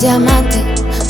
Діаманти,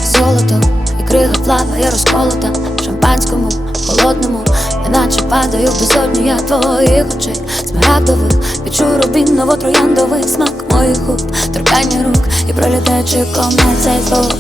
золото. І крига плаває розколота. В шампанському, холодному, неначе падаю в безодню я твоїх очей Смарагдових, відчую рубіново трояндовий смак моїх губ. Торкання рук і пролітаючи комет цей звук.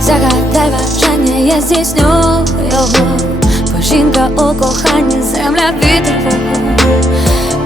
Загадай бажання, я здійсню його. Бо жінка у коханні, земля вогонь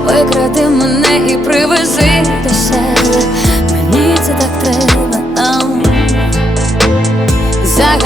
Викради мене і привези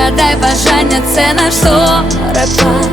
Загадай бажання, це наш зорепад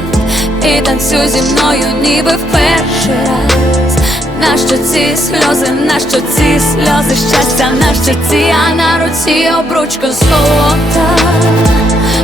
І танцюй зі мною, ніби в перший раз. Нащо ці сльози, нащо ці сльози? Щастя, нащо ці, а на руці обручка золота.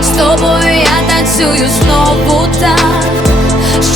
З тобою я танцюю знову так.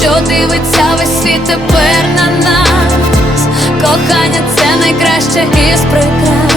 Що дивиться весь світ тепер на нас? Кохання це найкраще із прикрас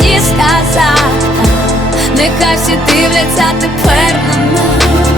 мені сказав Нехай всі дивляться тепер на нас,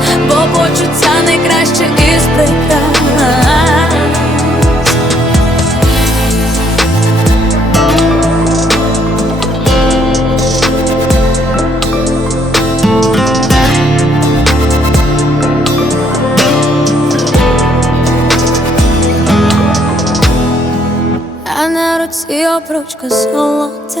А на руці обручка золота.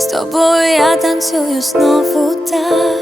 З тобою я танцюю знову так.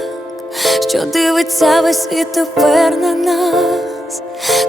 Що дивиться весь світ тепер на нас?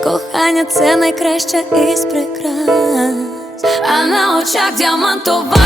Кохання це найкраща із прикрас. А на очах діамантова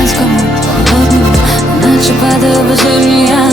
Радянському холодному, наче падає безум'я.